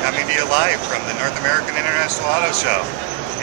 coming to you live from the North American International Auto Show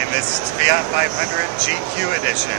in this Fiat 500 GQ edition.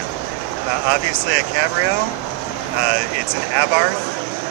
Uh, obviously a Cabrio, uh, it's an Abarth,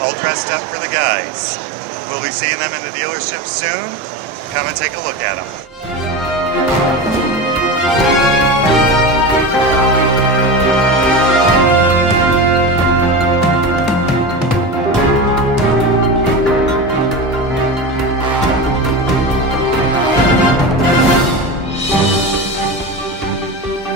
all dressed up for the guys. We'll be seeing them in the dealership soon. Come and take a look at them.